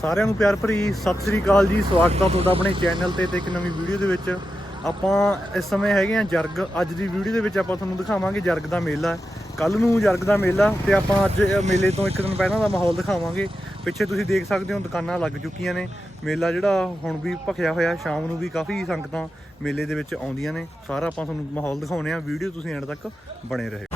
ਸਾਰਿਆਂ ਨੂੰ ਪਿਆਰ ਭਰੀ ਸਤਿ ਸ੍ਰੀ ਅਕਾਲ ਜੀ। ਸਵਾਗਤ ਆ ਤੁਹਾਡਾ ਆਪਣੇ ਚੈਨਲ ਤੇ ਤੇ ਇੱਕ ਨਵੀਂ ਵੀਡੀਓ ਦੇ ਵਿੱਚ। ਆਪਾਂ ਇਸ ਸਮੇਂ ਹੈਗੇ ਆ ਜਰਗ। ਅੱਜ ਦੀ ਵੀਡੀਓ ਦੇ ਵਿੱਚ ਆਪਾਂ ਤੁਹਾਨੂੰ ਦਿਖਾਵਾਂਗੇ ਜਰਗ ਦਾ ਮੇਲਾ। ਕੱਲ ਨੂੰ ਜਰਗ ਦਾ ਮੇਲਾ ਤੇ ਆਪਾਂ ਅੱਜ ਮੇਲੇ ਤੋਂ ਇੱਕ ਦਿਨ ਪਹਿਲਾਂ ਦਾ ਮਾਹੌਲ ਦਿਖਾਵਾਂਗੇ। ਪਿੱਛੇ ਤੁਸੀਂ ਦੇਖ ਸਕਦੇ ਹੋ ਦੁਕਾਨਾਂ ਲੱਗ ਚੁੱਕੀਆਂ ਨੇ। ਮੇਲਾ ਜਿਹੜਾ ਹੁਣ ਵੀ ਭਖਿਆ ਹੋਇਆ, ਸ਼ਾਮ ਨੂੰ ਵੀ ਕਾਫੀ ਸੰਗਤਾਂ ਮੇਲੇ ਦੇ ਵਿੱਚ ਆਉਂਦੀਆਂ ਨੇ। ਸਾਰਾ ਆਪਾਂ ਤੁਹਾਨੂੰ ਮਾਹੌਲ ਦਿਖਾਉਣੇ ਆ। ਵੀਡੀਓ ਤੁਸੀਂ ਐਂਡ ਤੱਕ ਬਣੇ ਰਹੇ।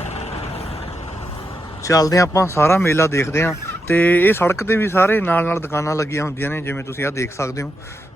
ਚੱਲਦੇ ਹਾਂ ਆਪਾਂ, ਸਾਰਾ ਮੇਲਾ ਦੇਖਦੇ ਹਾਂ। ਤੇ ਇਹ ਸੜਕ ਤੇ ਵੀ ਸਾਰੇ ਨਾਲ ਨਾਲ ਦੁਕਾਨਾਂ ਲੱਗੀਆਂ ਹੁੰਦੀਆਂ ਨੇ, ਜਿਵੇਂ ਤੁਸੀਂ ਆਹ ਦੇਖ ਸਕਦੇ ਹੋ।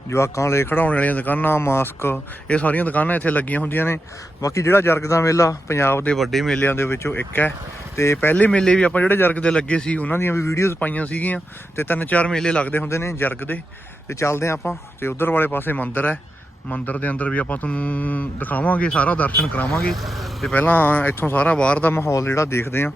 ਜਵਾਕਾਂ ਲਈ ਖੜਾਉਣ ਵਾਲੀਆਂ ਦੁਕਾਨਾਂ, ਮਾਸਕ, ਇਹ ਸਾਰੀਆਂ ਦੁਕਾਨਾਂ ਇੱਥੇ ਲੱਗੀਆਂ ਹੁੰਦੀਆਂ ਨੇ। ਬਾਕੀ ਜਿਹੜਾ ਜਰਗ ਦਾ ਮੇਲਾ, ਪੰਜਾਬ ਦੇ ਵੱਡੇ ਮੇਲਿਆਂ ਦੇ ਵਿੱਚੋਂ ਇੱਕ ਹੈ। ਤੇ ਪਹਿਲੇ ਮੇਲੇ ਵੀ ਆਪਾਂ ਜਿਹੜੇ ਜਰਗ ਦੇ ਲੱਗੇ ਸੀ, ਉਹਨਾਂ ਦੀਆਂ ਵੀ ਵੀਡੀਓਜ਼ ਪਾਈਆਂ ਸੀਗੀਆਂ। ਤੇ ਤਿੰਨ ਚਾਰ ਮੇਲੇ ਲੱਗਦੇ ਹੁੰਦੇ ਨੇ ਜਰਗ ਦੇ। ਤੇ ਚੱਲਦੇ ਹਾਂ ਆਪਾਂ, ਤੇ ਉਧਰ ਵਾਲੇ ਪਾਸੇ ਮੰਦਿਰ ਹੈ। ਮੰਦਿਰ ਦੇ ਅੰਦਰ ਵੀ ਆਪਾਂ ਤੁਹਾਨੂੰ ਦਿਖਾਵਾਂਗੇ, ਸਾਰਾ ਦਰਸ਼ਨ ਕਰਾਵਾਂਗੇ। ਤੇ ਪਹਿਲਾਂ ਇੱਥੋਂ ਸਾਰਾ ਬਾਹਰ ਦਾ ਮਾਹੌਲ ਜਿਹੜਾ ਦੇਖਦੇ ਹਾਂ।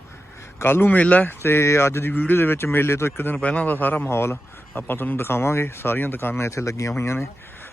ਕੱਲ੍ਹ ਨੂੰ ਮੇਲਾ ਹੈ ਤੇ ਅੱਜ ਦੀ ਵੀਡੀਓ ਦੇ ਵਿੱਚ ਮੇਲੇ ਤੋਂ ਇੱਕ ਦਿਨ ਪਹਿਲਾਂ ਦਾ ਸਾਰਾ ਮਾਹੌਲ ਆਪਾਂ ਤੁਹਾਨੂੰ ਦਿਖਾਵਾਂਗੇ। ਸਾਰੀਆਂ ਦੁਕਾਨਾਂ ਇੱਥੇ ਲੱਗੀਆਂ ਹੋਈਆਂ ਨੇ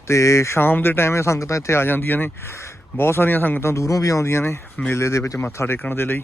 ਤੇ ਸ਼ਾਮ ਦੇ ਟਾਈਮ ਸੰਗਤਾਂ ਇੱਥੇ ਆ ਜਾਂਦੀਆਂ ਨੇ। ਬਹੁਤ ਸਾਰੀਆਂ ਸੰਗਤਾਂ ਦੂਰੋਂ ਵੀ ਆਉਂਦੀਆਂ ਨੇ ਮੇਲੇ ਦੇ ਵਿੱਚ ਮੱਥਾ ਟੇਕਣ ਦੇ ਲਈ।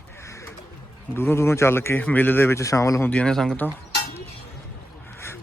ਦੂਰੋਂ ਦੂਰੋਂ ਚੱਲ ਕੇ ਮੇਲੇ ਦੇ ਵਿੱਚ ਸ਼ਾਮਲ ਹੁੰਦੀਆਂ ਨੇ ਸੰਗਤਾਂ।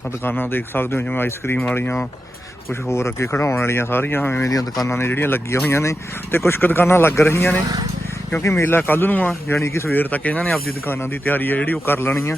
ਆ ਦੁਕਾਨਾਂ ਦੇਖ ਸਕਦੇ ਹੋ ਜਿਵੇਂ ਆਈਸਕ੍ਰੀਮ ਵਾਲੀਆਂ ਕੁਝ ਹੋਰ ਅੱਗੇ ਖੜਾਉਣ ਵਾਲੀਆਂ ਸਾਰੀਆਂ ਐਵੇਂ ਦੀਆਂ ਦੁਕਾਨਾਂ ਨੇ ਜਿਹੜੀਆਂ ਲੱਗੀਆਂ ਹੋਈਆਂ ਨੇ ਤੇ ਕੁਝ ਕੁ ਦੁਕਾਨਾਂ ਲੱਗ ਰਹੀਆਂ ਨੇ। ਕਿਉਂਕਿ ਮੇਲਾ ਕੱਲ ਨੂੰ ਆ, ਯਾਨੀ ਕਿ ਸਵੇਰ ਤੱਕ ਇਹਨਾਂ ਨੇ ਆਪਦੀ ਦੁਕਾਨਾਂ ਦੀ ਤਿਆਰੀ ਆ ਜਿਹੜੀ ਉਹ ਕਰ ਲੈਣੀ ਆ।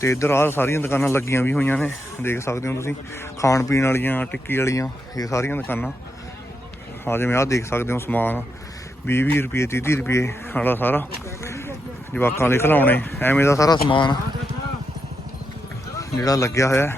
ਤੇ ਇੱਧਰ ਆ ਸਾਰੀਆਂ ਦੁਕਾਨਾਂ ਲੱਗੀਆਂ ਵੀ ਹੋਈਆਂ ਨੇ, ਦੇਖ ਸਕਦੇ ਹੋ ਤੁਸੀਂ, ਖਾਣ ਪੀਣ ਵਾਲੀਆਂ, ਟਿੱਕੀ ਵਾਲੀਆਂ, ਇਹ ਸਾਰੀਆਂ ਦੁਕਾਨਾਂ। ਆ ਜਿਵੇਂ ਆਹ ਦੇਖ ਸਕਦੇ ਹੋ ਸਮਾਨ 20 20 ਰੁਪਏ 30 30 ਰੁਪਏ ਵਾਲਾ ਸਾਰਾ, ਜਵਾਕਾਂ ਲਈ ਖਿਲਾਉਣੇ ਐਵੇਂ ਦਾ ਸਾਰਾ ਸਮਾਨ ਜਿਹੜਾ ਲੱਗਿਆ ਹੋਇਆ।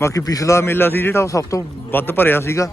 ਬਾਕੀ ਪਿਛਲਾ ਮੇਲਾ ਸੀ ਜਿਹੜਾ ਉਹ ਸਭ ਤੋਂ ਵੱਧ ਭਰਿਆ ਸੀਗਾ।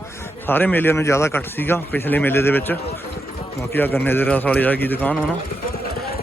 ਸਾਰੇ ਮੇਲਿਆਂ ਨੂੰ ਜ਼ਿਆਦਾ ਘੱਟ ਸੀਗਾ ਪਿਛਲੇ ਮੇਲੇ ਦੇ ਵਿੱਚ। ਬਾਕੀ ਆ ਗੰਨੇ ਦੇ ਰਸ ਵਾਲੀ ਆ ਗਈ ਦੁਕਾਨ ਹੋਣਾ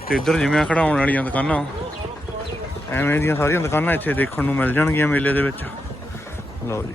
ਤੇ ਇੱਧਰ ਜਿਵੇਂ ਆਹ ਖੜਾਉਣ ਵਾਲੀਆਂ ਦੁਕਾਨਾਂ। ਐਵੇਂ ਦੀਆਂ ਸਾਰੀਆਂ ਦੁਕਾਨਾਂ ਇੱਥੇ ਦੇਖਣ ਨੂੰ ਮਿਲ ਜਾਣਗੀਆਂ ਮੇਲੇ ਦੇ ਵਿੱਚ। ਲਓ ਜੀ।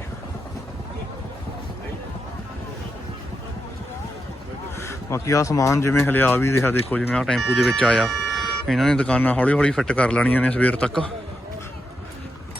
ਬਾਕੀ ਆ ਸਮਾਨ ਜਿਵੇਂ ਹਲੇ ਆ ਵੀ ਰਿਹਾ, ਦੇਖੋ ਜਿਵੇਂ ਆ ਟੈਂਪੂ ਦੇ ਵਿੱਚ ਆਇਆ। ਇਹਨਾਂ ਨੇ ਦੁਕਾਨਾਂ ਹੌਲੀ ਹੌਲੀ ਫਿੱਟ ਕਰ ਲੈਣੀਆਂ ਨੇ ਸਵੇਰ ਤੱਕ।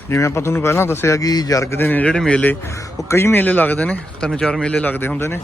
ਜਿਵੇਂ ਆਪਾਂ ਤੁਹਾਨੂੰ ਪਹਿਲਾਂ ਦੱਸਿਆ ਕਿ ਜਰਗ ਦੇ ਨੇ ਜਿਹੜੇ ਮੇਲੇ ਉਹ ਕਈ ਮੇਲੇ ਲੱਗਦੇ ਨੇ, ਤਿੰਨ ਚਾਰ ਮੇਲੇ ਲੱਗਦੇ ਹੁੰਦੇ ਨੇ।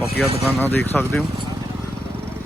ਬਾਕੀ ਆ ਦੁਕਾਨਾਂ ਦੇਖ ਸਕਦੇ ਹੋ।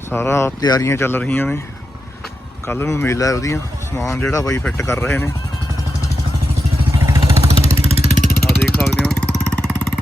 ਸਾਰਾ ਤਿਆਰੀਆਂ ਚੱਲ ਰਹੀਆਂ ਨੇ। ਕੱਲ ਨੂੰ ਮੇਲਾ ਹੈ ਉਹਦੀਆਂ। ਸਮਾਨ ਜਿਹੜਾ ਬਾਈ ਫਿੱਟ ਕਰ ਰਹੇ ਨੇ। ਆ ਦੇਖ ਸਕਦੇ ਹੋ।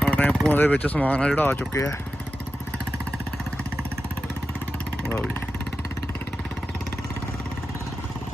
ਆ ਟੈਂਪੂਆਂ ਦੇ ਵਿੱਚ ਸਮਾਨ ਆ ਜਿਹੜਾ ਆ ਚੁੱਕਿਆ ਹੈ। ਲਓ ਜੀ।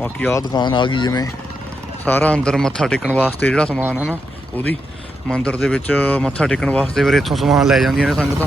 ਬਾਕੀ ਆ ਦੁਕਾਨ ਆ ਗਈ ਜਿਵੇਂ ਸਾਰਾ ਅੰਦਰ ਮੱਥਾ ਟੇਕਣ ਵਾਸਤੇ ਜਿਹੜਾ ਸਮਾਨ ਹੈ ਨਾ, ਉਹਦੀ। ਮੰਦਿਰ ਦੇ ਵਿੱਚ ਮੱਥਾ ਟੇਕਣ ਵਾਸਤੇ ਫਿਰ ਇੱਥੋਂ ਸਮਾਨ ਲੈ ਜਾਂਦੀਆਂ ਨੇ ਸੰਗਤਾਂ।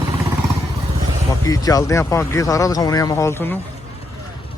ਬਾਕੀ ਚੱਲਦੇ ਹਾਂ ਆਪਾਂ ਅੱਗੇ, ਸਾਰਾ ਦਿਖਾਉਨੇ ਆ ਮਾਹੌਲ ਤੁਹਾਨੂੰ।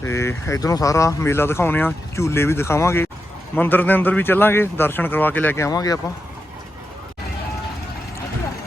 ਤੇ ਇਧਰੋਂ ਸਾਰਾ ਮੇਲਾ ਦਿਖਾਉਨੇ ਆ, ਝੂਲੇ ਵੀ ਦਿਖਾਵਾਂਗੇ। ਮੰਦਿਰ ਦੇ ਅੰਦਰ ਵੀ ਚੱਲਾਂਗੇ, ਦਰਸ਼ਨ ਕਰਵਾ ਕੇ ਲੈ ਕੇ ਆਵਾਂਗੇ ਆਪਾਂ।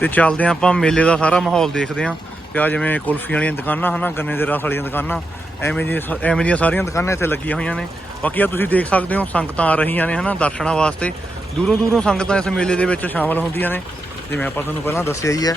ਤੇ ਚੱਲਦੇ ਹਾਂ ਆਪਾਂ ਮੇਲੇ ਦਾ ਸਾਰਾ ਮਾਹੌਲ ਦੇਖਦੇ ਹਾਂ ਤੇ ਆ ਜਿਵੇਂ ਕੁਲਫੀ ਵਾਲੀਆਂ ਦੁਕਾਨਾਂ ਹਨਾ, ਗੰਨੇ ਦੇ ਰਸ ਵਾਲੀਆਂ ਦੁਕਾਨਾਂ, ਐਵੇਂ ਦੀ ਐਵੇਂ ਦੀਆਂ ਸਾਰੀਆਂ ਦੁਕਾਨਾਂ ਇੱਥੇ ਲੱਗੀਆਂ ਹੋਈਆਂ ਨੇ। ਬਾਕੀ ਆ ਤੁਸੀਂ ਦੇਖ ਸਕਦੇ ਹੋ, ਸੰਗਤਾਂ ਆ ਰਹੀਆਂ ਨੇ ਹਨਾ, ਦਰਸ਼ਨਾਂ ਵਾਸਤੇ। ਦੂਰੋਂ ਦੂਰੋਂ ਸੰਗਤਾਂ ਇਸ ਮੇਲੇ ਦੇ ਵਿੱਚ ਸ਼ਾਮਲ ਹੁੰਦੀਆਂ ਨੇ। ਜਿਵੇਂ ਆਪਾਂ ਤੁਹਾਨੂੰ ਪਹਿਲਾਂ ਦੱਸਿਆ ਹੀ ਹੈ।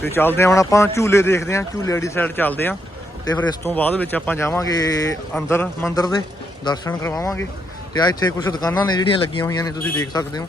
ਤੇ ਚੱਲਦੇ ਹਾਂ ਹੁਣ ਆਪਾਂ ਝੂਲੇ ਦੇਖਦੇ ਹਾਂ। ਝੂਲੇ ਵਾਲੀ ਸਾਈਡ ਚੱਲਦੇ ਹਾਂ। ਤੇ ਫਿਰ ਇਸ ਤੋਂ ਬਾਅਦ ਵਿੱਚ ਆਪਾਂ ਜਾਵਾਂਗੇ ਅੰਦਰ ਮੰਦਿਰ ਦੇ ਦਰਸ਼ਨ ਕਰਵਾਵਾਂਗੇ। ਤੇ ਆ ਇੱਥੇ ਕੁਝ ਦੁਕਾਨਾਂ ਨੇ ਜਿਹੜੀਆਂ ਲੱਗੀਆਂ ਹੋਈਆਂ ਨੇ, ਤੁਸੀਂ ਦੇਖ ਸਕਦੇ ਹੋ।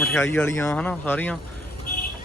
ਮਠਿਆਈ ਵਾਲੀਆਂ, ਹਨਾ, ਸਾਰੀਆਂ।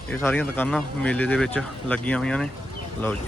ਇਹ ਸਾਰੀਆਂ ਦੁਕਾਨਾਂ ਮੇਲੇ ਦੇ ਵਿੱਚ ਲੱਗੀਆਂ ਹੋਈਆਂ ਨੇ। ਲਓ ਜੀ।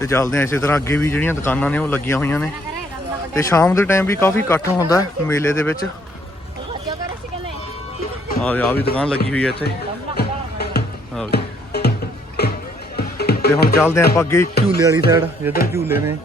ਤੇ ਚੱਲਦੇ ਆ ਇਸੇ ਤਰ੍ਹਾਂ ਅੱਗੇ ਵੀ ਜਿਹੜੀਆਂ ਦੁਕਾਨਾਂ ਨੇ, ਉਹ ਲੱਗੀਆਂ ਹੋਈਆਂ ਨੇ। ਤੇ ਸ਼ਾਮ ਦੇ ਟਾਈਮ ਵੀ ਕਾਫੀ ਇਕੱਠ ਹੁੰਦਾ ਹੈ ਮੇਲੇ ਦੇ ਵਿੱਚ। ਆਹ ਆ ਵੀ ਦੁਕਾਨ ਲੱਗੀ ਹੋਈ ਹੈ ਇੱਥੇ। ਆਹ ਜੀ। ਤੇ ਹੁਣ ਚੱਲਦੇ ਆ ਆਪਾਂ ਅੱਗੇ ਝੂਲੇ ਵਾਲੀ ਸਾਈਡ ਜਿੱਧਰ ਝੂਲੇ ਨੇ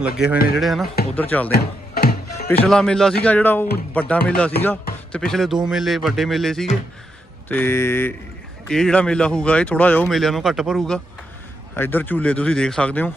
ਲੱਗੇ ਹੋਏ ਨੇ ਜਿਹੜੇ, ਹਨਾ, ਉਧਰ ਚੱਲਦੇ ਆ। ਪਿਛਲਾ ਮੇਲਾ ਸੀਗਾ ਜਿਹੜਾ, ਉਹ ਵੱਡਾ ਮੇਲਾ ਸੀਗਾ, ਤੇ ਪਿਛਲੇ ਦੋ ਮੇਲੇ ਵੱਡੇ ਮੇਲੇ ਸੀਗੇ। ਤੇ ਇਹ ਜਿਹੜਾ ਮੇਲਾ ਹੋਊਗਾ, ਇਹ ਥੋੜਾ ਜਿਹਾ ਉਹ ਮੇਲਿਆਂ ਨੂੰ ਘੱਟ ਭਰੂਗਾ। ਇੱਧਰ ਝੂਲੇ ਤੁਸੀਂ ਦੇਖ ਸਕਦੇ ਹੋ।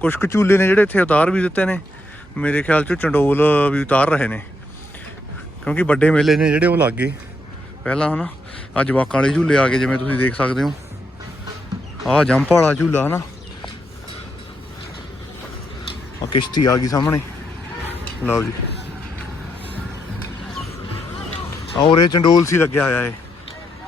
ਕੁਝ ਕੁ ਝੂਲੇ ਨੇ ਜਿਹੜੇ ਇੱਥੇ ਉਤਾਰ ਵੀ ਦਿੱਤੇ ਨੇ। ਮੇਰੇ ਖਿਆਲ ਚ ਚੰਡੋਲ ਵੀ ਉਤਾਰ ਰਹੇ ਨੇ। ਕਿਉਂਕਿ ਵੱਡੇ ਮੇਲੇ ਨੇ ਜਿਹੜੇ ਉਹ ਲੱਗ ਗਏ। ਪਹਿਲਾਂ ਹਨਾ ਆ ਜਵਾਕਾਂ ਵਾਲੇ ਝੂਲੇ ਆ ਗਏ ਜਿਵੇਂ ਤੁਸੀਂ ਦੇਖ ਸਕਦੇ ਹੋ। ਆਹ ਜੰਪ ਵਾਲਾ ਝੂਲਾ ਹਨਾ। ਆ ਕਿਸ਼ਤੀ ਆ ਗਈ ਸਾਹਮਣੇ। ਲਓ ਜੀ। ਔਰ ਇਹ ਚੰਡੋਲ ਸੀ ਲੱਗਿਆ ਹੋਇਆ ਏ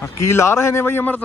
ਆ ਕੀ ਲਾ ਰਹੇ ਨੇ ਬਈ ਅਮਰਤ?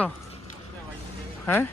ਹੈ?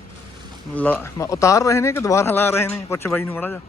ਉਤਾਰ ਰਹੇ ਨੇ ਕਿ ਦੁਬਾਰਾ ਲਾ ਰਹੇ ਨੇ? ਪੁੱਛ ਬਾਈ ਨੂੰ ਮੜਾ ਜਾ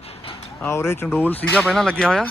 ਆ ਔਰ ਇਹ ਚੰਡੋਲ ਸੀਗਾ, ਪਹਿਲਾਂ ਲੱਗਿਆ ਹੋਇਆ।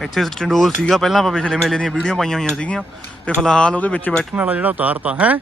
ਇੱਥੇ ਚੰਡੋਲ ਸੀਗਾ ਪਹਿਲਾਂ ਆਪਾਂ ਪਿਛਲੇ ਮੇਲੇ ਦੀਆਂ ਵੀਡੀਓ ਪਾਈਆਂ ਹੋਈਆਂ ਸੀਗੀਆਂ। ਤੇ ਫਿਲਹਾਲ ਉਹਦੇ ਵਿੱਚ ਬੈਠਣ ਵਾਲਾ ਜਿਹੜਾ ਉਤਾਰਤਾ ਹੈ?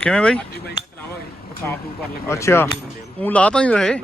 ਕਿਵੇਂ ਬਾਈ? ਅੱਛਾ ਉਹ ਲਾ ਤਾਂ ਨਹੀਂ ਰਹੇ?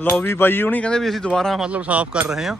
ਲਓ ਵੀ ਬਾਈ ਹੁਣੀ ਕਹਿੰਦੇ ਵੀ ਅਸੀਂ ਦੁਬਾਰਾ ਮਤਲਬ ਸਾਫ਼ ਕਰ ਰਹੇ ਹਾਂ।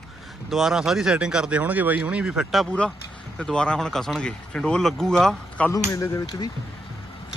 ਦੁਬਾਰਾ ਸਾਰੀ ਸੈਟਿੰਗ ਕਰਦੇ ਹੋਣਗੇ ਬਾਈ ਹੁਣੀ ਵੀ ਫਿੱਟ ਆ ਪੂਰਾ ਤੇ ਦੁਬਾਰਾ ਹੁਣ ਕਸਣਗੇ। ਚੰਡੋਲ ਲੱਗੂਗਾ ਕੱਲ ਮੇਲੇ ਦੇ ਵਿੱਚ ਵੀ।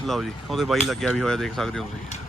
ਲਓ ਜੀ ਉਹਦੇ ਬਾਈ ਲੱਗਿਆ ਵੀ ਹੋਇਆ ਦੇਖ ਸਕਦੇ ਹੋ ਤੁਸੀਂ।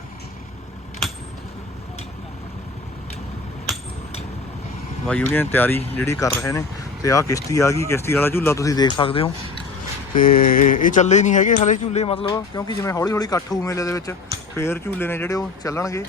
ਬਾਈ ਯੂਨੀਅਨ ਤਿਆਰੀ ਜਿਹੜੀ ਕਰ ਰਹੇ ਨੇ ਤੇ ਆਹ ਕਿਸ਼ਤੀ ਆ ਗਈ, ਕਿਸ਼ਤੀ ਵਾਲਾ ਝੂਲਾ ਤੁਸੀਂ ਦੇਖ ਸਕਦੇ ਹੋ। ਤੇ ਇਹ ਚੱਲੇ ਨਹੀਂ ਹੈਗੇ ਹਲੇ ਝੂਲੇ ਮਤਲਬ, ਕਿਉਂਕਿ ਜਿਵੇਂ ਹੌਲੀ ਹੌਲੀ ਇਕੱਠ ਹੋਊ ਮੇਲੇ ਦੇ ਵਿੱਚ, ਫੇਰ ਝੂਲੇ ਨੇ ਜਿਹੜੇ ਉਹ ਚੱਲਣਗੇ।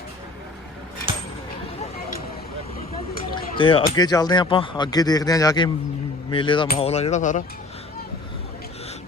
ਤੇ ਅੱਗੇ ਚੱਲਦੇ ਹਾਂ ਆਪਾਂ, ਅੱਗੇ ਦੇਖਦੇ ਹਾਂ ਜਾ ਕੇ ਮੇਲੇ ਦਾ ਮਾਹੌਲ ਆ ਜਿਹੜਾ ਸਾਰਾ।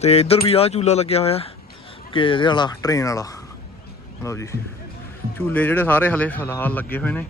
ਤੇ ਇੱਧਰ ਵੀ ਆਹ ਝੂਲਾ ਲੱਗਿਆ ਹੋਇਆ, ਕਿ ਇਹਦੇ ਵਾਲਾ ਟ੍ਰੇਨ ਵਾਲਾ। ਲਓ ਜੀ। ਝੂਲੇ ਜਿਹੜੇ ਸਾਰੇ ਹਲੇ ਫਿਲਹਾਲ ਲੱਗੇ ਹੋਏ ਨੇ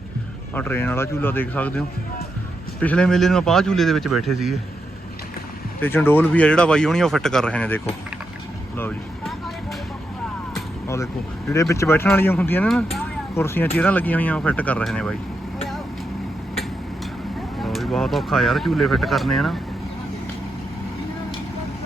ਆ ਟ੍ਰੇਨ ਵਾਲਾ ਝੂਲਾ ਦੇਖ ਸਕਦੇ ਹੋ। ਪਿਛਲੇ ਮੇਲੇ ਨੂੰ ਆਪਾਂ ਆਹ ਝੂਲੇ ਦੇ ਵਿੱਚ ਬੈਠੇ ਸੀਗੇ। ਤੇ ਚੰਡੋਲ ਵੀ ਆ, ਜਿਹੜਾ ਬਾਈ ਹੋਣੀ ਉਹ ਫਿੱਟ ਕਰ ਰਹੇ ਨੇ, ਦੇਖੋ। ਲਓ ਜੀ। ਆਹ ਦੇਖੋ, ਜਿਹੜੇ ਵਿੱਚ ਬੈਠਣ ਵਾਲੀਆਂ ਹੁੰਦੀਆਂ ਨੇ ਨਾ, ਕੁਰਸੀਆਂ, ਚੇਅਰਾਂ ਲੱਗੀਆਂ ਹੋਈਆਂ, ਉਹ ਫਿੱਟ ਕਰ ਰਹੇ ਨੇ ਬਾਈ। ਲਓ ਜੀ, ਬਹੁਤ ਔਖਾ ਯਾਰ ਝੂਲੇ ਫਿੱਟ ਕਰਨੇ ਆ ਨਾ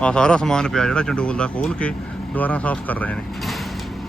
ਆ ਸਾਰਾ ਸਮਾਨ ਪਿਆ ਜਿਹੜਾ ਚੰਡੋਲ ਦਾ ਖੋਲ ਕੇ ਦੁਬਾਰਾ ਸਾਫ਼ ਕਰ ਰਹੇ ਨੇ।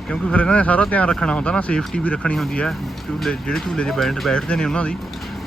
ਕਿਉਂਕਿ ਫਿਰ ਇਹਨਾਂ ਨੇ ਸਾਰਾ ਧਿਆਨ ਰੱਖਣਾ ਹੁੰਦਾ ਨਾ ਸੇਫਟੀ ਵੀ ਰੱਖਣੀ ਹੁੰਦੀ ਹੈ। ਝੂਲੇ, ਜਿਹੜੇ ਝੂਲੇ 'ਚ ਬੈਠ ਬੈਠਦੇ ਨੇ ਉਹਨਾਂ ਦੀ,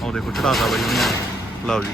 ਆਹ ਦੇਖੋ ਚੜਾਤਾ ਬਾਈ ਉਹਨਾਂ ਨੇ ਲਓ ਜੀ।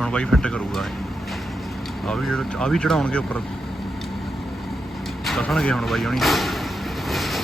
ਹੁਣ ਬਾਈ ਫਿੱਟ ਕਰੂਗਾ ਇਹ। ਆ ਵੀ ਜਿਹੜਾ ਆ ਵੀ ਚੜਾਉਣਗੇ ਉੱਪਰ। ਦੱਸਣਗੇ ਹੁਣ ਬਾਈ ਹੁਣੀ।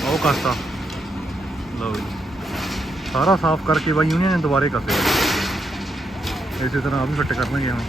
ਉਹ ਕਰਤਾ। ਲਓ ਜੀ। ਸਾਰਾ ਸਾਫ਼ ਕਰਕੇ ਬਾਈ ਉਹਨੇ ਨੇ ਦੁਬਾਰੇ ਕਰਦੇ ਇਸੇ ਤਰ੍ਹਾਂ ਆ ਵੀ ਫਿੱਟ ਕਰਨਗੇ ਹੁਣ।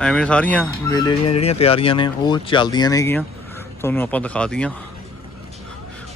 ਐਵੇਂ ਸਾਰੀਆਂ ਮੇਲੇ ਦੀਆਂ ਜਿਹੜੀਆਂ ਤਿਆਰੀਆਂ ਨੇ, ਉਹ ਚੱਲਦੀਆਂ ਨੇਗੀਆਂ। ਤੁਹਾਨੂੰ ਆਪਾਂ ਦਿਖਾ ਦਈਆਂ।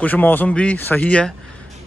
ਕੁਝ ਮੌਸਮ ਵੀ ਸਹੀ ਹੈ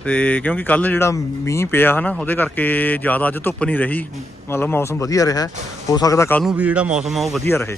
ਤੇ ਕਿਉਂਕਿ ਕੱਲ ਜਿਹੜਾ ਮੀਂਹ ਪਿਆ ਹਨਾ, ਉਹਦੇ ਕਰਕੇ ਜ਼ਿਆਦਾ ਅੱਜ ਧੁੱਪ ਨਹੀਂ ਰਹੀ, ਮਤਲਬ ਮੌਸਮ ਵਧੀਆ ਰਿਹਾ। ਹੋ ਸਕਦਾ ਕੱਲ ਨੂੰ ਵੀ ਜਿਹੜਾ ਮੌਸਮ ਆ ਉਹ ਵਧੀਆ ਰਹੇ।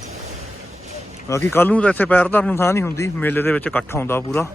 ਬਾਕੀ ਕੱਲ ਨੂੰ ਤਾਂ ਇੱਥੇ ਪੈਰ ਧਰਨ ਨੂੰ ਥਾਂ ਨਹੀਂ ਹੁੰਦੀ, ਮੇਲੇ ਦੇ ਵਿੱਚ ਇਕੱਠ ਹੁੰਦਾ ਪੂਰਾ।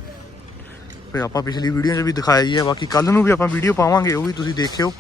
ਤੇ ਆਪਾਂ ਪਿਛਲੀ ਵੀਡੀਓ 'ਚ ਵੀ ਦਿਖਾਈ ਹੈ, ਬਾਕੀ ਕੱਲ ਨੂੰ ਵੀ ਆਪਾਂ ਵੀਡੀਓ ਪਾਵਾਂਗੇ, ਉਹ ਵੀ ਤੁਸੀਂ ਦੇਖਿਓ।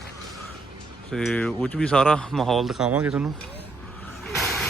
ਤੇ ਉਹ 'ਚ ਵੀ ਸਾਰਾ ਮਾਹੌਲ ਦਿਖਾਵਾਂਗੇ ਤੁਹਾਨੂੰ।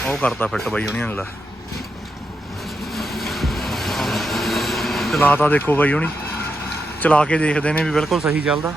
ਉਹ ਕਰਤਾ ਫਿੱਟ ਬਾਈ ਹੁਣੀ ਅਗਲਾ। ਚਲਾਤਾ ਦੇਖੋ ਬਾਈ ਹੁਣੀ। ਚਲਾ ਕੇ ਦੇਖਦੇ ਨੇ ਵੀ ਬਿਲਕੁਲ ਸਹੀ ਚੱਲਦਾ।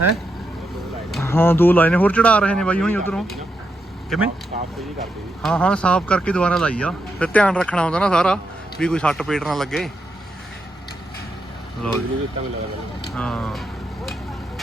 ਹੈ? ਹਾਂ, ਦੋ ਲਾਈਨੇ ਹੋਰ ਚੜਾ ਰਹੇ ਨੇ ਬਾਈ ਹੁਣੀ ਉਧਰੋਂ। ਕਿਵੇਂ? ਹਾਂ ਹਾਂ, ਸਾਫ਼ ਕਰਕੇ ਦੁਬਾਰਾ ਲਾਈ ਆ। ਫਿਰ ਧਿਆਨ ਰੱਖਣਾ ਹੁੰਦਾ ਨਾ ਸਾਰਾ, ਵੀ ਕੋਈ ਸੱਟ ਪੇਟ ਨਾ ਲੱਗੇ। ਲਓ ਜੀ। ਹਾਂ।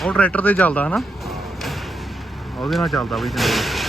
ਉਹ ਟਰੈਕਟਰ ਤੇ ਚੱਲਦਾ ਹਨਾ। ਉਹਦੇ ਨਾਲ ਚੱਲਦਾ ਬਈ ਚੰਡੀਗੜ੍ਹ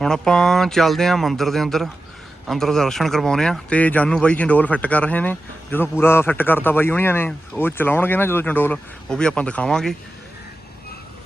ਹੁਣ ਆਪਾਂ ਚੱਲਦੇ ਆਂ ਮੰਦਿਰ ਦੇ ਅੰਦਰ ਅੰਦਰ ਦਰਸ਼ਨ ਕਰਵਾਉਣੇ ਆ ਤੇ ਜਾਨੂ ਬਾਈ ਚੰਡੋਲ ਫਿੱਟ ਕਰ ਰਹੇ ਨੇ। ਜਦੋਂ ਪੂਰਾ ਫਿੱਟ ਕਰਤਾ ਬਾਈ ਹੋਣੀਆਂ ਨੇ, ਉਹ ਚਲਾਉਣਗੇ ਨਾ ਜਦੋਂ ਚੰਡੋਲ, ਉਹ ਵੀ ਆਪਾਂ ਦਿਖਾਵਾਂਗੇ।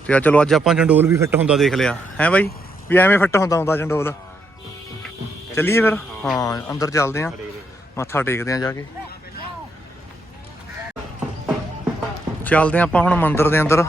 ਤੇ ਆ ਚਲੋ ਅੱਜ ਆਪਾਂ ਚੰਡੋਲ ਵੀ ਫਿੱਟ ਹੁੰਦਾ ਦੇਖ ਲਿਆ। ਹੈ ਬਾਈ? ਵੀ ਐਵੇਂ ਫਿੱਟ ਹੁੰਦਾ ਹੁੰਦਾ ਚੰਡੋਲ। ਚੱਲੀਏ ਫਿਰ? ਹਾਂ, ਅੰਦਰ ਚੱਲਦੇ ਆਂ ਮੱਥਾ ਟੇਕਦੇ ਆਂ ਜਾ ਕੇ। ਚੱਲਦੇ ਆਂ ਆਪਾਂ ਹੁਣ ਮੰਦਿਰ ਦੇ ਅੰਦਰ।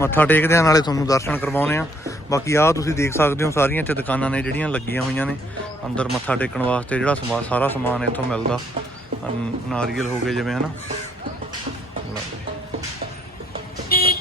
ਮੱਥਾ ਟੇਕਦੇ ਆਂ ਨਾਲੇ ਤੁਹਾਨੂੰ ਦਰਸ਼ਨ ਕਰਵਾਉਨੇ ਆ ਬਾਕੀ ਆਹ ਤੁਸੀਂ ਦੇਖ ਸਕਦੇ ਹੋ ਸਾਰੀਆਂ ਇੱਥੇ ਦੁਕਾਨਾਂ ਨੇ, ਜਿਹੜੀਆਂ ਲੱਗੀਆਂ ਹੋਈਆਂ ਨੇ। ਅੰਦਰ ਮੱਥਾ ਟੇਕਣ ਵਾਸਤੇ ਜਿਹੜਾ ਸਮਾਨ, ਸਾਰਾ ਸਮਾਨ ਇੱਥੋਂ ਮਿਲਦਾ। ਨਾਰੀਅਲ ਹੋ ਗਏ ਜਿਵੇਂ, ਹਨਾ। ਲਓ ਜੀ।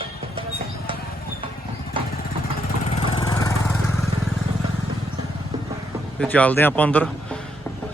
ਤੇ ਚੱਲਦੇ ਆਂ ਆਪਾਂ ਅੰਦਰ।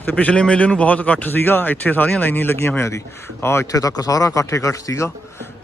ਤੇ ਪਿਛਲੇ ਮੇਲੇ ਨੂੰ ਬਹੁਤ ਇਕੱਠ ਸੀਗਾ। ਇੱਥੇ ਸਾਰੀਆਂ ਲਾਈਨਾਂ ਲੱਗੀਆਂ ਹੋਈਆਂ ਸੀ। ਆ ਇੱਥੇ ਤੱਕ ਸਾਰਾ ਇਕੱਠੇ ਇਕੱਠ ਸੀਗਾ।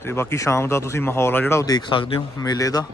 ਤੇ ਬਾਕੀ ਸ਼ਾਮ ਦਾ ਤੁਸੀਂ ਮਾਹੌਲ ਆ ਜਿਹੜਾ, ਉਹ ਦੇਖ ਸਕਦੇ ਹੋ ਮੇਲੇ ਦਾ।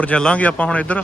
ਉੱਪਰ ਚੱਲਾਂਗੇ ਆਪਾਂ ਹੁਣ ਇੱਧਰ।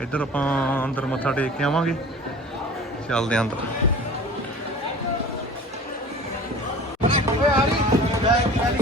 ਇੱਧਰ ਆਪਾਂ ਅੰਦਰ ਮੱਥਾ ਟੇਕ ਕੇ ਆਵਾਂਗੇ। ਚੱਲਦੇ ਆਂ ਅੰਦਰ।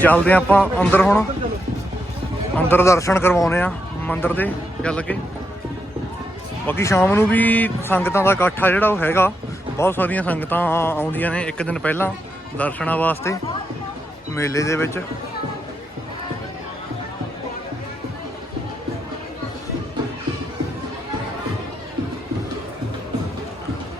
ਚੱਲਦੇ ਆਂ ਆਪਾਂ ਅੰਦਰ ਹੁਣ। ਅੰਦਰ ਦਰਸ਼ਨ ਕਰਵਾਉਨੇ ਆ ਮੰਦਿਰ ਦੇ ਚੱਲ ਕੇ। ਬਾਕੀ ਸ਼ਾਮ ਨੂੰ ਵੀ ਸੰਗਤਾਂ ਦਾ ਇਕੱਠ ਆ ਜਿਹੜਾ ਉਹ ਹੈਗਾ। ਬਹੁਤ ਸਾਰੀਆਂ ਸੰਗਤਾਂ ਆਉਂਦੀਆਂ ਨੇ ਇੱਕ ਦਿਨ ਪਹਿਲਾਂ ਦਰਸ਼ਨਾਂ ਵਾਸਤੇ ਮੇਲੇ ਦੇ ਵਿੱਚ।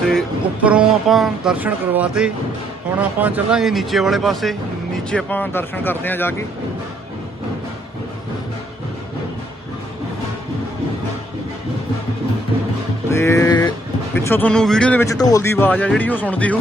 ਤੇ ਉੱਪਰੋਂ ਆਪਾਂ ਦਰਸ਼ਨ ਕਰਵਾਤੇ। ਹੁਣ ਆਪਾਂ ਚੱਲਾਂਗੇ ਨੀਚੇ ਵਾਲੇ ਪਾਸੇ। ਨੀਚੇ ਆਪਾਂ ਦਰਸ਼ਨ ਕਰਦੇ ਹਾਂ ਜਾ ਕੇ। ਤੇ ਪਿੱਛੋਂ ਤੁਹਾਨੂੰ ਵੀਡੀਓ ਦੇ ਵਿੱਚ ਢੋਲ ਦੀ ਆਵਾਜ਼ ਆ ਜਿਹੜੀ ਉਹ ਸੁਣਦੀ ਹੋ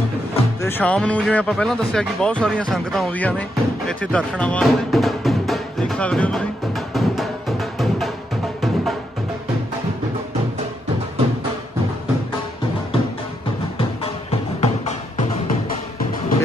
ਤੇ ਸ਼ਾਮ ਨੂੰ ਜਿਵੇਂ ਆਪਾਂ ਪਹਿਲਾਂ ਦੱਸਿਆ ਕਿ ਬਹੁਤ ਸਾਰੀਆਂ ਸੰਗਤਾਂ ਆਉਂਦੀਆਂ ਨੇ ਇੱਥੇ ਦਰਸ਼ਨਾਂ ਵਾਸਤੇ। ਦੇਖ ਸਕਦੇ ਹੋ ਤੁਸੀਂ।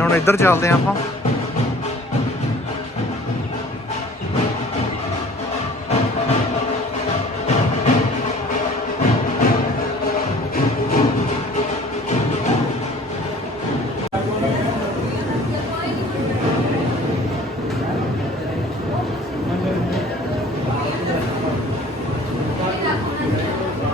ਤੇ ਹੁਣ ਇੱਧਰ ਚੱਲਦੇ ਹਾਂ ਆਪਾਂ।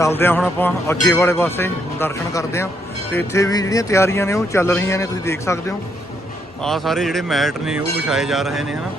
ਚੱਲਦੇ ਹਾਂ ਹੁਣ ਆਪਾਂ ਅੱਗੇ ਵਾਲੇ ਪਾਸੇ ਦਰਸ਼ਨ ਕਰਦੇ ਹਾਂ। ਤੇ ਇੱਥੇ ਵੀ ਜਿਹੜੀਆਂ ਤਿਆਰੀਆਂ ਨੇ, ਉਹ ਚੱਲ ਰਹੀਆਂ ਨੇ, ਤੁਸੀਂ ਦੇਖ ਸਕਦੇ ਹੋ। ਆਹ ਸਾਰੇ ਜਿਹੜੇ ਮੈਟ ਨੇ, ਉਹ ਵਿਛਾਏ ਜਾ ਰਹੇ ਨੇ, ਹਨਾ।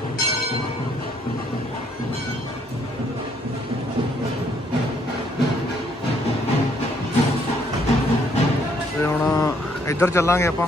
ਤੇ ਹੁਣ ਇੱਧਰ ਚੱਲਾਂਗੇ ਆਪਾਂ।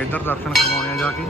ਇੱਧਰ ਦਰਸ਼ਨ ਕਰਵਾਉਣੇ ਆ ਜਾ ਕੇ।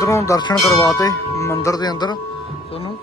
ਇਧਰੋਂ ਦਰਸ਼ਨ ਕਰਵਾਤੇ ਮੰਦਿਰ ਦੇ ਅੰਦਰ ਤੁਹਾਨੂੰ।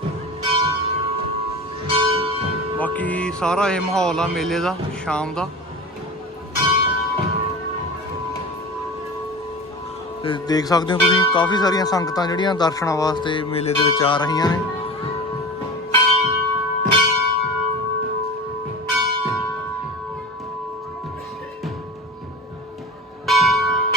ਬਾਕੀ ਸਾਰਾ ਇਹ ਮਾਹੌਲ ਆ ਮੇਲੇ ਦਾ, ਸ਼ਾਮ ਦਾ। ਤੇ ਦੇਖ ਸਕਦੇ ਹੋ ਤੁਸੀਂ, ਕਾਫੀ ਸਾਰੀਆਂ ਸੰਗਤਾਂ ਜਿਹੜੀਆਂ ਦਰਸ਼ਨਾਂ ਵਾਸਤੇ ਮੇਲੇ ਦੇ ਵਿੱਚ ਆ ਰਹੀਆਂ ਨੇ।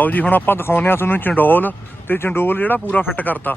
ਲਓ ਜੀ, ਹੁਣ ਆਪਾਂ ਦਿਖਾਉਂਦੇ ਆ ਤੁਹਾਨੂੰ ਚੰਡੋਲ ਤੇ ਚੰਡੋਲ ਜਿਹੜਾ ਪੂਰਾ ਫਿੱਟ ਕਰਤਾ।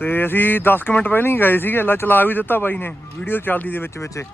ਤੇ ਅਸੀਂ 10 ਕੁ ਮਿੰਟ ਪਹਿਲਾਂ ਹੀ ਗਏ ਸੀਗੇ ਲਾ ਚਲਾ ਵੀ ਦਿੱਤਾ ਬਾਈ ਨੇ ਵੀਡੀਓ ਚੱਲਦੀ ਦੇ ਵਿੱਚ ਵਿੱਚ।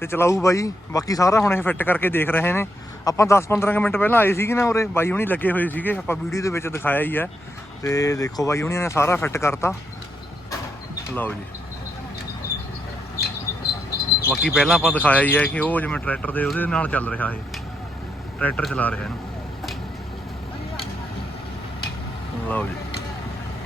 ਤੇ ਚਲਾਊ ਬਾਈ, ਬਾਕੀ ਸਾਰਾ ਹੁਣ ਇਹ ਫਿੱਟ ਕਰਕੇ ਦੇਖ ਰਹੇ ਨੇ। ਆਪਾਂ 10-15 ਮਿੰਟ ਪਹਿਲਾਂ ਆਏ ਸੀਗੇ ਨਾ ਉਰੇ, ਬਾਈ ਹੁਣੀ ਲੱਗੇ ਹੋਏ ਸੀਗੇ, ਆਪਾਂ ਵੀਡੀਓ ਦੇ ਵਿੱਚ ਦਿਖਾਇਆ ਹੀ ਹੈ। ਤੇ ਦੇਖੋ ਬਾਈ ਹੁਣੀ ਨੇ ਸਾਰਾ ਫਿੱਟ ਕਰਤਾ। ਲਓ ਜੀ। ਬਾਕੀ ਪਹਿਲਾਂ ਆਪਾਂ ਦਿਖਾਇਆ ਹੀ ਹੈ ਕਿ ਉਹ ਜਿਵੇਂ ਟਰੈਕਟਰ ਦੇ ਉਹਦੇ ਨਾਲ ਚੱਲ ਰਿਹਾ ਇਹ। ਟਰੈਕਟਰ ਚਲਾ ਰਿਹਾ ਇਹਨੂੰ। ਲਓ ਜੀ।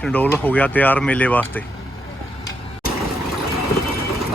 ਚੰਡੋਲ ਹੋ ਗਿਆ ਤਿਆਰ ਮੇਲੇ ਵਾਸਤੇ।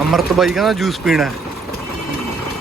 ਅਮਰਤ ਬਾਈ ਕਹਿੰਦਾ ਜੂਸ ਪੀਣਾ ਹੈ।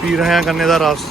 ਪੀ ਰਹੇ ਆ ਗੰਨੇ ਦਾ ਰਸ।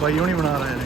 ਬਾਈ ਹੁਣੀ ਬਣਾ ਰਹੇ ਨੇ।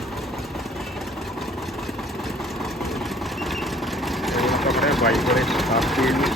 ਕੱਪੜੇ ਬਾਈ ਕੋਲੇ ਸਾਫੀ ਨੂੰ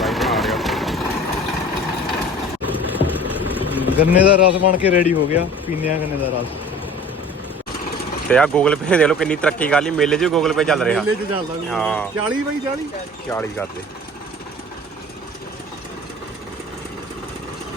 ਬਾਈ ਬਣਾ ਰਿਹਾ ਗੰਨੇ ਦਾ ਰਸ ਬਣ ਕੇ ਰੈਡੀ ਹੋ ਗਿਆ। ਪੀਨੇ ਆ ਗੰਨੇ ਦਾ ਰਸ। ਤੇ ਆ ਗੂਗਲ ਪੇ ਦੇ ਲੋ ਕਿੰਨੀ ਤਰੱਕੀ ਕਰ ਲਈ ਮੇਲੇ 'ਚ ਗੂਗਲ ਪੇ ਚੱਲ ਰਿਹਾ। ਮੇਲੇ 'ਚ ਚੱਲਦਾ ਹਾਂ। 40 ਬਾਈ 40 40 ਕਰਦੇ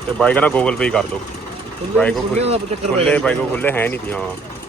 ਤੇ ਬਾਈ ਕਹਿੰਦਾ ਗੂਗਲ ਪੇ ਹੀ ਕਰ ਦੋ। ਬਾਈ ਕੋ ਖੁੱਲੇ ਦਾ ਚੱਕਰ ਪੈ ਖੁੱਲੇ ਗਿਆ। ਬਾਈ ਕੋ ਖੁੱਲੇ ਹੈ ਨਹੀਂ ਸੀ ਹਾਂ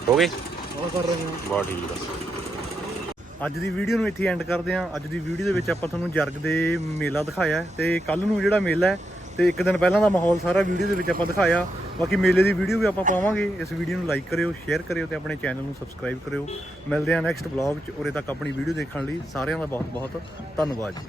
ਹੋ ਗਏ? ਉਹ ਕਰ ਰਹੇ ਹਾਂ। ਬਹੁਤ ਠੀਕ ਆ। ਅੱਜ ਦੀ ਵੀਡੀਓ ਨੂੰ ਇੱਥੇ ਐਂਡ ਕਰਦੇ ਹਾਂ। ਅੱਜ ਦੀ ਵੀਡੀਓ ਦੇ ਵਿੱਚ ਆਪਾਂ ਤੁਹਾਨੂੰ ਜਰਗ ਦੇ ਮੇਲਾ ਦਿਖਾਇਆ ਹੈ ਤੇ ਕੱਲ ਨੂੰ ਜਿਹੜਾ ਮੇਲਾ ਹੈ ਤੇ ਇੱਕ ਦਿਨ ਪਹਿਲਾਂ ਦਾ ਮਾਹੌਲ ਸਾਰਾ ਵੀਡੀਓ ਦੇ ਵਿੱਚ ਆਪਾਂ ਦਿਖਾਇਆ। ਬਾਕੀ ਮੇਲੇ ਦੀ ਵੀਡੀਓ ਵੀ ਆਪਾਂ ਪਾਵਾਂਗੇ। ਇਸ ਵੀਡੀਓ ਨੂੰ ਲਾਈਕ ਕਰਿਓ ਸ਼ੇਅਰ ਕਰਿਓ ਤੇ ਆਪਣੇ ਚੈਨਲ ਨੂੰ ਸਬਸਕ੍ਰਾਈਬ ਕਰਿਓ। ਮਿਲਦੇ ਹਾਂ ਨੈਕਸਟ ਵਲੌਗ 'ਚ। ਉਰੇ ਤੱਕ ਆਪਣੀ ਵੀਡੀਓ ਦੇਖਣ ਲਈ ਸਾਰਿਆਂ ਦਾ ਬਹੁਤ ਬਹੁਤ ਧੰਨਵਾਦ ਜੀ।